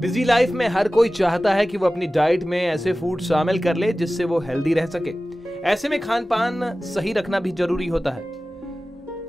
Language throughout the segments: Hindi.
लाइफ में हर कोई चाहता है कि वो अपनी डाइट में ऐसे फ़ूड शामिल कर ले जिससे वो हेल्दी रह सके। ऐसे में खान पान सही रखना भी ज़रूरी होता है।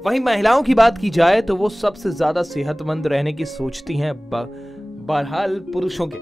वहीं महिलाओं की बात की जाए तो वो सबसे ज़्यादा सेहतमंद रहने की सोचती हैं बहरहाल पुरुषों के।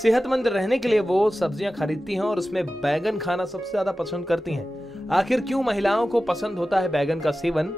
सेहतमंद रहने के लिए वो सब्ज़ियाँ खरीदती हैं और उसमें बैगन खाना सबसे ज़्यादा पसंद करती हैं। आखिर क्यों महिलाओं को पसंद होता है बैगन का सेवन?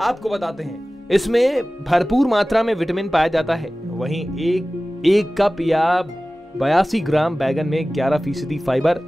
आपको बताते हैं। इसमें भरपूर मात्रा में विटामिन पाया जाता है। वहीं एक एक कप या बयासी ग्राम बैगन में 11 फ़ीसदी फाइबर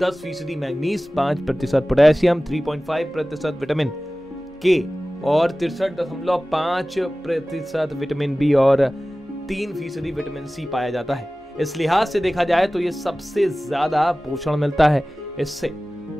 10 फ़ीसदी मैग्नीज 5 प्रतिशत पोटेशियम 3.5 प्रतिशत विटामिन के और तिरसठ दशमलव पाँच प्रतिशत विटामिन बी और तीन फ़ीसदी विटामिन सी पाया जाता है। इस लिहाज से देखा जाए तो ये सबसे ज़्यादा पोषण मिलता है इससे।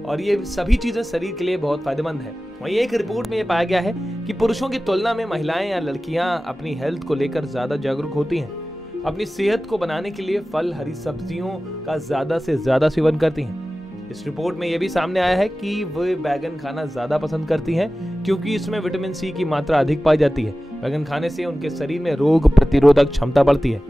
और ये सभी चीज़ें शरीर के लिए बहुत फ़ायदेमंद है। वहीं एक रिपोर्ट में ये पाया गया है कि पुरुषों की तुलना में महिलाएँ या लड़कियाँ अपनी हेल्थ को लेकर ज़्यादा जागरूक होती हैं। अपनी सेहत को बनाने के लिए फल, हरी सब्जियों का ज़्यादा से ज़्यादा सेवन करती हैं। इस रिपोर्ट में यह भी सामने आया है कि वे बैगन खाना ज़्यादा पसंद करती हैं, क्योंकि इसमें विटामिन सी की मात्रा अधिक पाई जाती है। बैगन खाने से उनके शरीर में रोग प्रतिरोधक क्षमता बढ़ती है।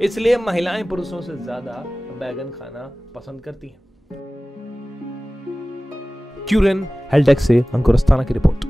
इसलिए महिलाएँ पुरुषों से ज़्यादा बैगन खाना पसंद करती हैं। क्यूरन हेल्टेक से अंकुर की रिपोर्ट।